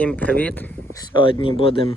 Всім привіт! Сьогодні будемо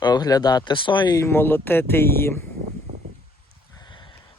оглядати сою і молотити її.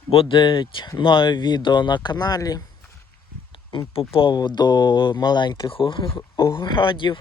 Буде нове відео на каналі по поводу маленьких огородів,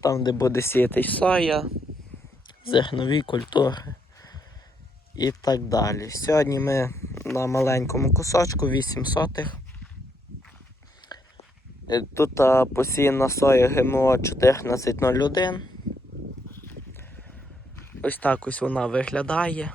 там де буде сіяти соя, зернові культури і так далі. Сьогодні ми на маленькому кусочку 8 сотих. Е, Тут посіяна соя ГМО 1401. Ось так ось вона виглядає.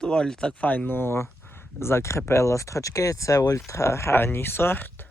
Доволі так файно закріпила строчки. Це ультраранній сорт.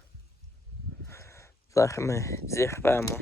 Зараз ми зірвемо.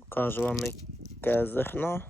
Покажу вам яке зерно.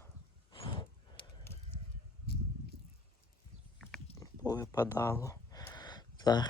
Повипадало. Зараз.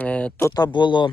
Е, Тут було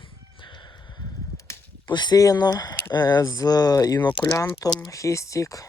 посіяно е, з інокулянтом хістік,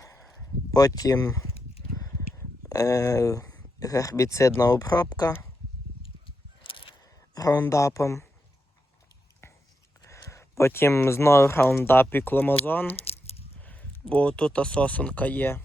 потім е, гербіцидна обробка раундапом, потім знову раундап і кломазон, бо тут сосенка є.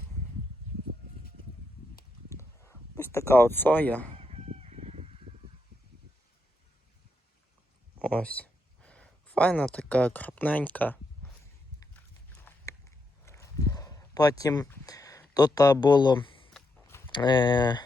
Ось така от соя. Ось. Файна така крупненька. Потім тут було е,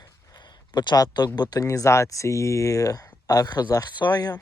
початок ботанізації архозарсою.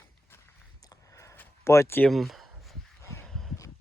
Потім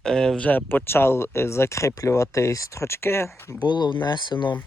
е, вже почав закріплювати строчки, було внесено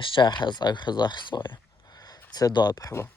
ще раз архозарсою. Це добриво.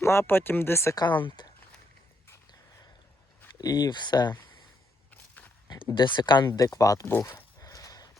Ну а потім десикант. І все. Десикант декват був.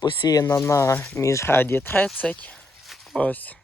Посіяна на міжраді 30. Ось.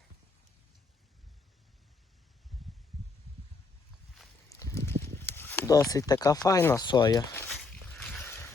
Досить така файна соя.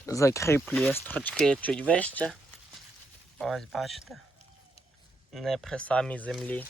Закріплює строчки чуть вище. Ось бачите. Не при самій землі.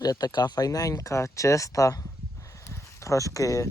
Вже така файненька, чиста, трошки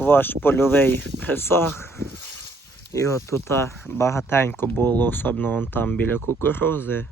хвощ польовий присох. І от тут багатенько було, особливо вон там біля кукурузи,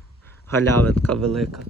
галявинка велика.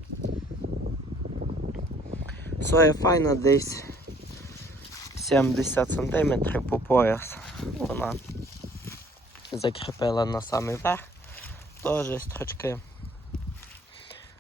Соя файна десь 70 см по пояс. Вона закріпила на самий верх. Теж строчки.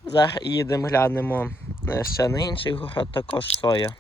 Зараз їдемо глянемо е, ще на інший город, також соя.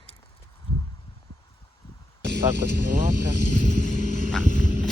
Так ось молока.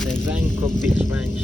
Низенько, більш-менш.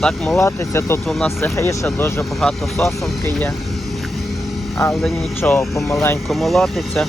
Так молотиться, тут у нас сухіше, дуже багато сосенки є. Але нічого, помаленьку молотиться.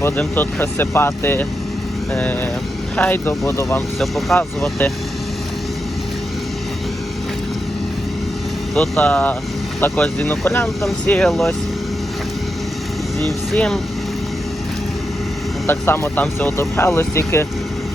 Будемо тут присипати е, буду вам все показувати. Тут а, також з інокулянтом сіялось, зі всім. Так само там все одобрялось, тільки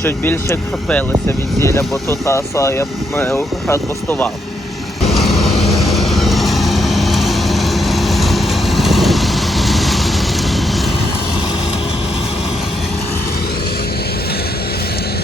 чуть більше кропилося від зілля, бо тут а, соя е, пустував.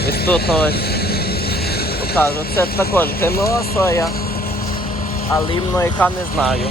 Ось тут ось покажу. Це також ГМО соя, але іменно яка не знаю.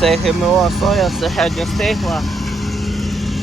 Це ГМО соя середньо стигла.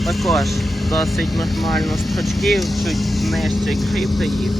Також досить нормально строчків, чуть нижче кріпи їх.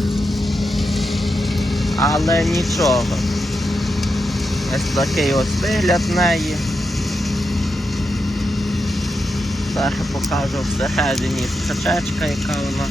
Але нічого. Ось такий ось вигляд неї. Зараз покажу всередині строчечка, яка вона.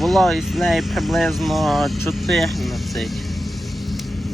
Було із неї приблизно 14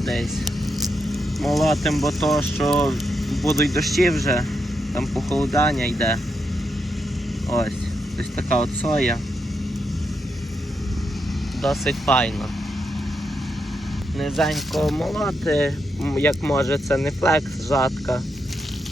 десь. Молотим, бо то, що будуть дощі вже, там похолодання йде. Ось, ось така от соя. Досить файно. Низенько молоти, як може, це не флекс, жатка.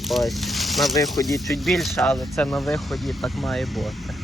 Ось. На виході чуть більше, але це на виході так має бути.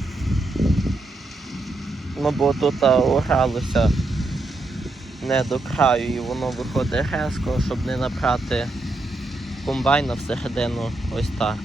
Ну бо тут огралося не до краю і воно виходить резко, щоб не набрати комбайна всередину ось так.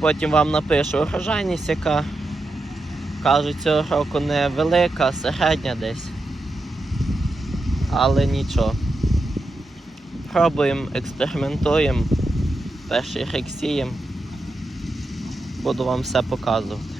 Потім вам напишу урожайність, яка кажуть цього року не велика, середня десь. Але нічого. Пробуємо, експериментуємо, перший рік сіємо. Буду вам все показувати.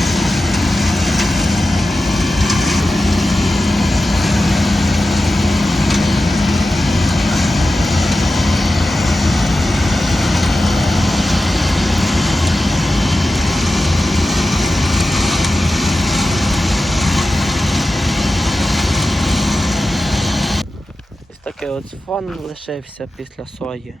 Ось такий лишився після сої.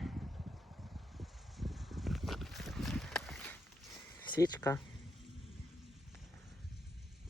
Січка.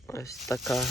Ось така.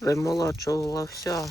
Вимолочувала все,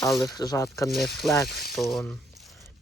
але жатка не флекс, то он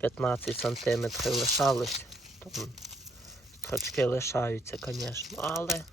15 см лишалось. Там строчки лишаються, звісно, але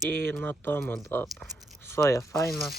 і на тому добре. Соя файна.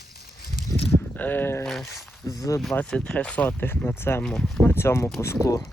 Е, з 23 сотих на цьому, на цьому куску.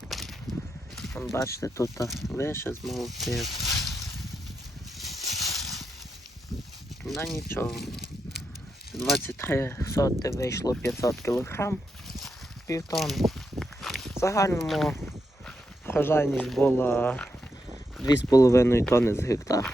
Бачите, тут лише змолотив. На нічого. 23 соти вийшло 500 кг, півтон. В загальному врожайність була 2,5 тонни з гектара.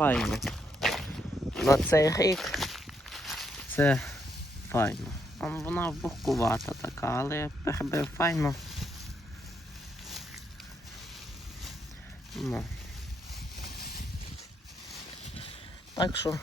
Файно. На цей рік це файно. Вона вогкувата така, але перебив файно. Ну. Так що,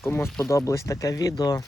кому сподобалось таке відео,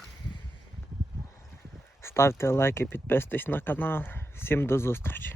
ставте лайки, підписуйтесь на канал. Всім до зустрічі!